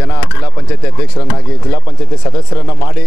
ಜನ ಜಿಲ್ಲಾ ಪಂಚಾಯತಿ ಅಧ್ಯಕ್ಷರನ್ನಾಗಿ, ಜಿಲ್ಲಾ ಪಂಚಾಯತಿ ಸದಸ್ಯರನ್ನು ಮಾಡಿ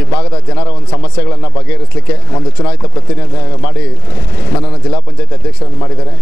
ಈ ಭಾಗದ ಜನರ ಒಂದು ಸಮಸ್ಯೆಗಳನ್ನು ಬಗೆಹರಿಸಲಿಕ್ಕೆ ಒಂದು ಚುನಾಯಿತ ಪ್ರತಿನಿಧಿ ಮಾಡಿ ನನ್ನನ್ನು ಜಿಲ್ಲಾ ಪಂಚಾಯತಿ ಅಧ್ಯಕ್ಷರನ್ನು ಮಾಡಿದ್ದಾರೆ.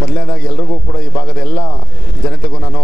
ಮೊದಲನೇದಾಗಿ ಎಲ್ರಿಗೂ ಕೂಡ ಈ ಭಾಗದ ಎಲ್ಲ ಜನತೆಗೂ ನಾನು,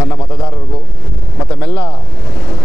ನನ್ನ ಮತದಾರರಿಗೂ, ಮತ್ತು ಮೆಲ್ಲ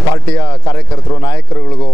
ಪಾರ್ಟಿಯ ಕಾರ್ಯಕರ್ತರು, ನಾಯಕರುಗಳಿಗೂ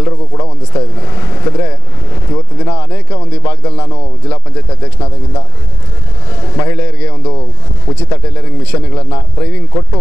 ಎಲ್ರಿಗೂ ಕೂಡ ಹೊಂದಿಸ್ತಾ ಇದ್ದೀನಿ. ಯಾಕಂದರೆ ಇವತ್ತಿನ ದಿನ ಅನೇಕ ಒಂದು ಈ ಭಾಗದಲ್ಲಿ ನಾನು ಜಿಲ್ಲಾ ಪಂಚಾಯತಿ ಅಧ್ಯಕ್ಷನಾದಾಗಿಂದ ಮಹಿಳೆಯರಿಗೆ ಒಂದು ಉಚಿತ ಟೈಲರಿಂಗ್ ಮಿಷನ್ಗಳನ್ನು ಟ್ರೈನಿಂಗ್ ಕೊಟ್ಟು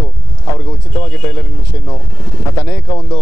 ಅವ್ರಿಗೆ ಉಚಿತವಾಗಿ ಟೈಲರಿಂಗ್ ಮಿಷನ್ನು ಮತ್ತು ಅನೇಕ ಒಂದು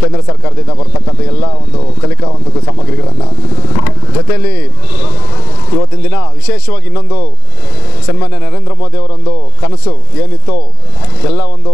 ಕೇಂದ್ರ ಸರ್ಕಾರದಿಂದ ಬರ್ತಕ್ಕಂಥ ಎಲ್ಲ ಒಂದು ಕಲಿಕಾ ಒಂದು ಸಾಮಗ್ರಿಗಳನ್ನು ಜೊತೆಯಲ್ಲಿ ಇವತ್ತಿನ ದಿನ ವಿಶೇಷವಾಗಿ ಇನ್ನೊಂದು ಸನ್ಮಾನ್ಯ ನರೇಂದ್ರ ಮೋದಿ ಅವರೊಂದು ಕನಸು ಏನಿತ್ತು, ಎಲ್ಲ ಒಂದು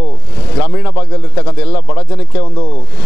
ಗ್ರಾಮೀಣ ಭಾಗದಲ್ಲಿರ್ತಕ್ಕಂಥ ಎಲ್ಲ ಬಡ ಜನಕ್ಕೆ ಒಂದು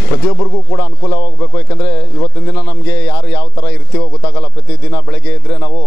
ಪ್ರತಿಯೊಬ್ಬರಿಗೂ ಕೂಡ ಅನುಕೂಲವಾಗಬೇಕು. ಯಾಕಂದರೆ ಇವತ್ತಿನ ದಿನ ನಮಗೆ ಯಾರು ಯಾವ ಥರ ಇರ್ತೀವೋ ಗೊತ್ತಾಗಲ್ಲ. ಪ್ರತಿದಿನ ಬೆಳಗ್ಗೆ ಇದ್ದರೆ ನಾವು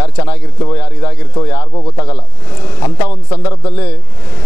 ಯಾರು ಚೆನ್ನಾಗಿರ್ತೀವೋ, ಯಾರು ಇದಾಗಿರ್ತೀವೋ ಯಾರಿಗೂ ಗೊತ್ತಾಗಲ್ಲ. ಅಂಥ ಒಂದು ಸಂದರ್ಭದಲ್ಲಿ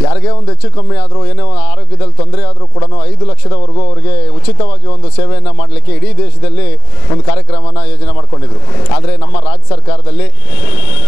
ಯಾರಿಗೆ ಒಂದು ಹೆಚ್ಚು ಕಮ್ಮಿ ಆದರೂ, ಏನೇ ಒಂದು ಆರೋಗ್ಯದಲ್ಲಿ ತೊಂದರೆ ಆದರೂ ಕೂಡ ಐದು ಲಕ್ಷದವರೆಗೂ ಅವರಿಗೆ ಉಚಿತವಾಗಿ ಒಂದು ಸೇವೆಯನ್ನು ಮಾಡಲಿಕ್ಕೆ ಇಡೀ ದೇಶದಲ್ಲಿ ಒಂದು ಕಾರ್ಯಕ್ರಮನ ಯೋಜನೆ ಮಾಡ್ಕೊಂಡಿದ್ರು. ಆದರೆ ನಮ್ಮ ರಾಜ್ಯ ಸರ್ಕಾರದಲ್ಲಿ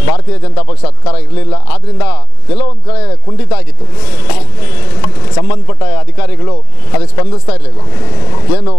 ಭಾರತೀಯ ಜನತಾ ಪಕ್ಷ ಸರ್ಕಾರ ಇರಲಿಲ್ಲ. ಆದ್ದರಿಂದ ಎಲ್ಲೋ ಒಂದು ಕಡೆ ಕುಂಠಿತ ಆಗಿತ್ತು ಸಂಬಂಧಪಟ್ಟ ಅಧಿಕಾರಿಗಳು ಅದಕ್ಕೆ ಸ್ಪಂದಿಸ್ತಾ ಇರಲಿಲ್ಲ. ಏನು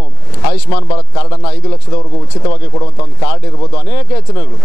ಆಯುಷ್ಮಾನ್ ಭಾರತ್ ಕಾರ್ಡನ್ನು ಐದು ಲಕ್ಷದವರೆಗೂ ಉಚಿತವಾಗಿ ಕೊಡುವಂಥ ಒಂದು ಕಾರ್ಡ್ ಇರ್ಬೋದು, ಅನೇಕ ಯೋಜನೆಗಳು.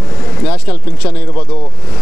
ನ್ಯಾಷನಲ್ ಪಿಂಕ್ಷನ್ ಇರ್ಬೋದು,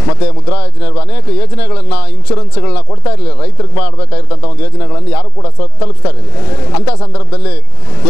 ಮತ್ತು ಮುದ್ರಾ ಯೋಜನೆ ಇರ್ಬೋದು, ಅನೇಕ ಯೋಜನೆಗಳನ್ನು, ಇನ್ಶೂರೆನ್ಸ್ಗಳನ್ನ ಕೊಡ್ತಾ ಇರಲಿಲ್ಲ. ರೈತರಿಗೆ ಮಾಡಬೇಕಾಗಿರ್ತಂಥ ಒಂದು ಯೋಜನೆಗಳನ್ನು ಯಾರು ಕೂಡ ತಲುಪಿಸ್ತಾ ಇರಲಿಲ್ಲ. ಅಂಥ ಸಂದರ್ಭದಲ್ಲಿ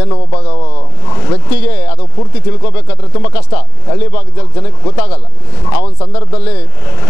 ಏನು ಒಬ್ಬ ವ್ಯಕ್ತಿಗೆ ಅದು ಪೂರ್ತಿ ತಿಳ್ಕೊಬೇಕಾದ್ರೆ ತುಂಬ ಕಷ್ಟ. ಹಳ್ಳಿ ಭಾಗದಲ್ಲಿ ಜನಕ್ಕೆ ಗೊತ್ತಾಗಲ್ಲ. ಆ ಒಂದು ಸಂದರ್ಭದಲ್ಲಿ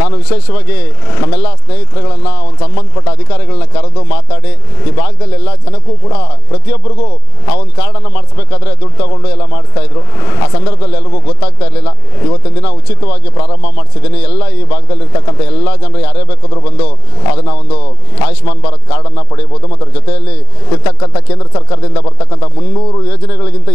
ನಾನು ವಿಶೇಷವಾಗಿ ನಮ್ಮೆಲ್ಲ ಸ್ನೇಹಿತರುಗಳನ್ನು, ಒಂದು ಸಂಬಂಧಪಟ್ಟ ಅಧಿಕಾರಿಗಳನ್ನ ಕರೆದು ಮಾತಾಡಿ, ಈ ಭಾಗದಲ್ಲಿ ಎಲ್ಲ ಜನಕ್ಕೂ ಕೂಡ ಪ್ರತಿಯೊಬ್ಬರಿಗೂ ಆ ಒಂದು ಕಾರ್ಡನ್ನು ಮಾಡಿಸ್ಬೇಕಾದ್ರೆ ದುಡ್ಡು ತಗೊಂಡು ಎಲ್ಲ ಮಾಡಿಸ್ತಾ ಇದ್ರು. ಆ ಸಂದರ್ಭದಲ್ಲಿ ಎಲ್ರಿಗೂ ಗೊತ್ತಾಗ್ತಾ ಇರಲಿಲ್ಲ. ಇವತ್ತಿನ ದಿನ ಉಚಿತವಾಗಿ ಪ್ರಾರಂಭ ಮಾಡಿಸಿದ್ದೀನಿ. ಎಲ್ಲ ಈ ಭಾಗದಲ್ಲಿರ್ತಕ್ಕಂಥ ಎಲ್ಲ ಜನರು ಯಾರೇ ಬೇಕಾದರೂ ಬಂದು ಅದನ್ನು ಒಂದು ಆಯುಷ್ಮಾನ್ ಭಾರತ್ ಕಾರ್ಡನ್ನು ಪಡೆಯಬಹುದು. ಮತ್ತು ಅದ್ರ ಜೊತೆಯಲ್ಲಿ ಇರ್ತಕ್ಕಂಥ ಕೇಂದ್ರ ಸರ್ಕಾರದಿಂದ ಬರ್ತಕ್ಕಂಥ ಮುನ್ನೂರು ಯೋಜನೆಗಳಿಗಿಂತ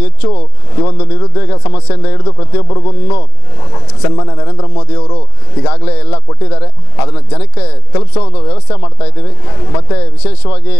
ಹೆಚ್ಚು ಈ ಒಂದು ನಿರುದ್ಯೋಗ ಸಮಸ್ಯೆಯಿಂದ ಹಿಡಿದು ಪ್ರತಿಯೊಬ್ಬರಿಗೂ ಸನ್ಮಾನ್ಯ ನರೇಂದ್ರ ಮೋದಿ ಅವರು ಈಗಾಗಲೇ ಎಲ್ಲ ಕೊಟ್ಟಿದ್ದಾರೆ. ಅದನ್ನು ಜನಕ್ಕೆ ತಲುಪಿಸೋ ಒಂದು ವ್ಯವಸ್ಥೆ ಮಾಡ್ತಾ ಇದ್ದೀವಿ. ಮತ್ತು ವಿಶೇಷವಾಗಿ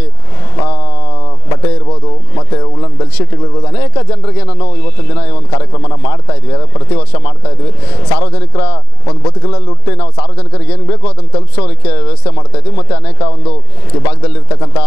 ಬಟ್ಟೆ ಇರ್ಬೋದು, ಮತ್ತು ಉಲ್ಲನ್ ಬೆಲ್ಶೀಟ್ಗಳಿರ್ಬೋದು ಅನೇಕ ಜನರಿಗೆ ನಾನು ಇವತ್ತಿನ ದಿನ ಈ ಒಂದು ಕಾರ್ಯಕ್ರಮನ ಮಾಡ್ತಾ ಇದ್ವಿ. ಪ್ರತಿ ವರ್ಷ ಮಾಡ್ತಾ ಇದ್ವಿ. ಸಾರ್ವಜನಿಕರ ಒಂದು ಬದುಕಿನಲ್ಲಿ ಹುಟ್ಟಿ ನಾವು ಸಾರ್ವಜನಿಕರಿಗೆ ಏನು ಬೇಕೋ ಅದನ್ನು ತಲುಪಿಸೋಲಿಕ್ಕೆ ವ್ಯವಸ್ಥೆ ಮಾಡ್ತಾ ಇದ್ವಿ. ಮತ್ತು ಅನೇಕ ಒಂದು ಈ ಭಾಗದಲ್ಲಿರ್ತಕ್ಕಂಥ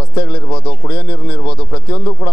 ರಸ್ತೆಗಳಿರ್ಬೋದು, ಕುಡಿಯೋ ನೀರಿನಿರ್ಬೋದು ಪ್ರತಿಯೊಂದು ಕೂಡ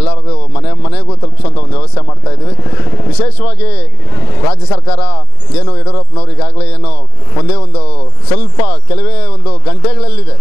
ಎಲ್ಲರಿಗೂ ಮನೆ, ಮನೆಗೂ ತಲುಪಿಸುವಂಥ ಒಂದು ವ್ಯವಸ್ಥೆ ಮಾಡ್ತಾ ಇದ್ವಿ. ವಿಶೇಷವಾಗಿ ರಾಜ್ಯ ಸರ್ಕಾರ ಏನು ಯಡಿಯೂರಪ್ಪನವ್ರು ಈಗಾಗಲೇ ಏನು ಒಂದೇ ಒಂದು ಸ್ವಲ್ಪ ಕೆಲವೇ ಒಂದು ಗಂಟೆಗಳಲ್ಲಿದೆ.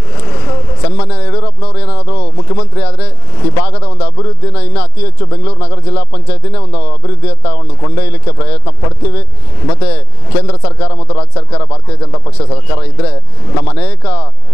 ಸನ್ಮಾನ್ಯ ಯಡಿಯೂರಪ್ಪನವ್ರು ಏನಾದರೂ ಮುಖ್ಯಮಂತ್ರಿ ಆದರೆ ಈ ಭಾಗದ ಒಂದು ಅಭಿವೃದ್ಧಿನ ಇನ್ನು ಅತಿ ಹೆಚ್ಚು ಬೆಂಗಳೂರು ನಗರ ಜಿಲ್ಲಾ ಪಂಚಾಯತಿನೇ ಒಂದು ಅಭಿವೃದ್ಧಿಯತ್ತ ಒಂದು ಕೊಂಡೊಯ್ಯಲಿಕ್ಕೆ ಪ್ರಯತ್ನ ಪಡ್ತೀವಿ. ಮತ್ತು ಕೇಂದ್ರ ಸರ್ಕಾರ ಮತ್ತು ರಾಜ್ಯ ಸರ್ಕಾರ, ಭಾರತೀಯ ಜನತಾ ಪಕ್ಷ ಸರ್ಕಾರ ಇದ್ದರೆ ನಮ್ಮ ಅನೇಕ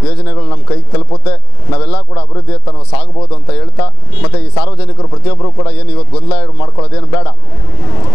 ಯೋಜನೆಗಳು ನಮ್ಮ ಕೈಗೆ ತಲುಪುತ್ತೆ. ನಾವೆಲ್ಲ ಕೂಡ ಅಭಿವೃದ್ಧಿಯತ್ತ ನಾವು ಸಾಗ್ಬೋದು ಅಂತ ಹೇಳ್ತಾ, ಮತ್ತು ಈ ಸಾರ್ವಜನಿಕರು ಪ್ರತಿಯೊಬ್ಬರು ಕೂಡ ಏನು ಇವತ್ತು ಗೊಂದಲ ಮಾಡ್ಕೊಳ್ಳೋದೇನು ಬೇಡ.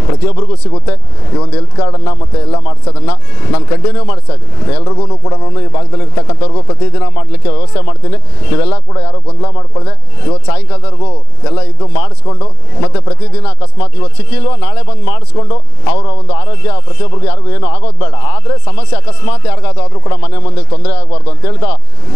ಪ್ರತಿಯೊಬ್ಬರಿಗೂ ಸಿಗುತ್ತೆ. ಈ ಒಂದು ಹೆಲ್ತ್ ಕಾರ್ಡನ್ನು ಮತ್ತು ಎಲ್ಲ ಮಾಡಿಸೋದನ್ನು ನಾನು ಕಂಟಿನ್ಯೂ ಮಾಡಿಸ್ತಾ ಇದ್ದೀನಿ. ಎಲ್ರಿಗೂ ಕೂಡ ನಾನು ಈ ಭಾಗದಲ್ಲಿ ಇರ್ತಕ್ಕಂಥವ್ರಿಗೂ ಪ್ರತಿದಿನ ಮಾಡಲಿಕ್ಕೆ ವ್ಯವಸ್ಥೆ ಮಾಡ್ತೀನಿ. ನೀವೆಲ್ಲ ಕೂಡ ಯಾರೋ ಗೊಂದಲ ಮಾಡ್ಕೊಳ್ಳದೆ ಇವತ್ತು ಸಾಯಂಕಾಲದವರೆಗೂ ಎಲ್ಲ ಇದ್ದು ಮಾಡಿಸ್ಕೊಂಡು ಮತ್ತೆ ಪ್ರತಿದಿನ ಅಕಸ್ಮಾತ್ ಇವತ್ತು ಸಿಕ್ಕಿಲ್ವಾ? ನಾಳೆ ಬಂದು ಮಾಡಿಸ್ಕೊಂಡು ಅವರ ಒಂದು ಆರೋಗ್ಯ ಪ್ರತಿಯೊಬ್ಬರಿಗೂ ಯಾರಿಗೂ ಏನು ಆಗೋದು ಬೇಡ. ಆದರೆ ಸಮಸ್ಯೆ ಅಕಸ್ಮಾತ್ ಯಾರಿಗಾದ್ರೂ ಆದರೂ ಕೂಡ ಮನೆ ಮುಂದೆ ತೊಂದರೆ ಆಗಬಾರ್ದು ಅಂತ ಹೇಳ್ತಾ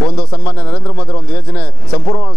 ಒಂದು ಸನ್ಮಾನ್ಯ ನರೇಂದ್ರ ಮೋದಿ ಒಂದು ಯೋಜನೆ ಎಲ್ಲ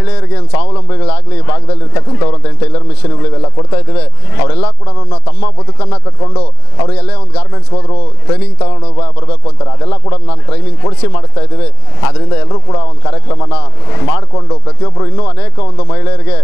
ಮಹಿಳೆಯರಿಗೆ ಒಂದು ಸ್ವಾವಲಂಬಿಗಳಾಗಲಿ ಈ ಭಾಗದಲ್ಲಿ ಇರ್ತಕ್ಕಂಥವ್ರು ಅಂತ ಏನು ಟೈಲರ್ ಮಿಷಿನ್ಗಳು ಇವೆಲ್ಲ ಕೊಡ್ತಾ ಇದ್ದೀವಿ. ಅವರೆಲ್ಲ ಕೂಡ ತಮ್ಮ ಬದುಕನ್ನು ಕಟ್ಕೊಂಡು ಅವರು ಎಲ್ಲೇ ಒಂದು ಗಾರ್ಮೆಂಟ್ಸ್ಗೆ ಹೋದ್ರು ಟ್ರೈನಿಂಗ್ ತಗೊಂಡು ಬರಬೇಕು ಅಂತಾರೆ. ಅದೆಲ್ಲ ಕೂಡ ನಾನು ಟ್ರೈನಿಂಗ್ ಕೊಡಿಸಿ ಮಾಡಿಸ್ತಾ ಇದ್ದೀವಿ. ಅದರಿಂದ ಎಲ್ಲರೂ ಕೂಡ ಒಂದು ಕಾರ್ಯಕ್ರಮನ ಮಾಡಿಕೊಂಡು ಪ್ರತಿಯೊಬ್ಬರು ಇನ್ನೂ ಅನೇಕ ಒಂದು ಮಹಿಳೆಯರಿಗೆ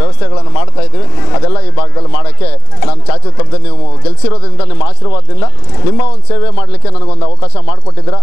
ವ್ಯವಸ್ಥೆಗಳನ್ನು ಮಾಡ್ತಾ ಇದ್ದೀವಿ. ಅದೆಲ್ಲ ಈ ಭಾಗದಲ್ಲಿ ಮಾಡೋಕ್ಕೆ ನಾನು ಚಾಚು ತಪ್ಪದೆ ನೀವು ಗೆಲ್ಸಿರೋದ್ರಿಂದ, ನಿಮ್ಮ ಆಶೀರ್ವಾದದಿಂದ, ನಿಮ್ಮ ಒಂದು ಸೇವೆ ಮಾಡಲಿಕ್ಕೆ ನನಗೊಂದು ಅವಕಾಶ ಮಾಡಿಕೊಟ್ಟಿದ್ದೀರಾ.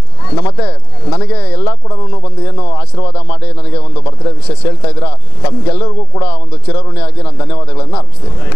ಮತ್ತು ನನಗೆ ಎಲ್ಲ ಕೂಡ ಬಂದು ಏನು ಆಶೀರ್ವಾದ ಮಾಡಿ ನನಗೆ ಒಂದು ವಿಶೇಷ ಹೇಳ್ತಾ ಇದ್ದೀರಾ? ತಮಗೆಲ್ಲರಿಗೂ ಕೂಡ ಒಂದು ಚಿರಋಣಿಯಾಗಿ ನಾನು ಧನ್ಯವಾದಗಳನ್ನು ಅರ್ಪಿಸ್ತೀನಿ.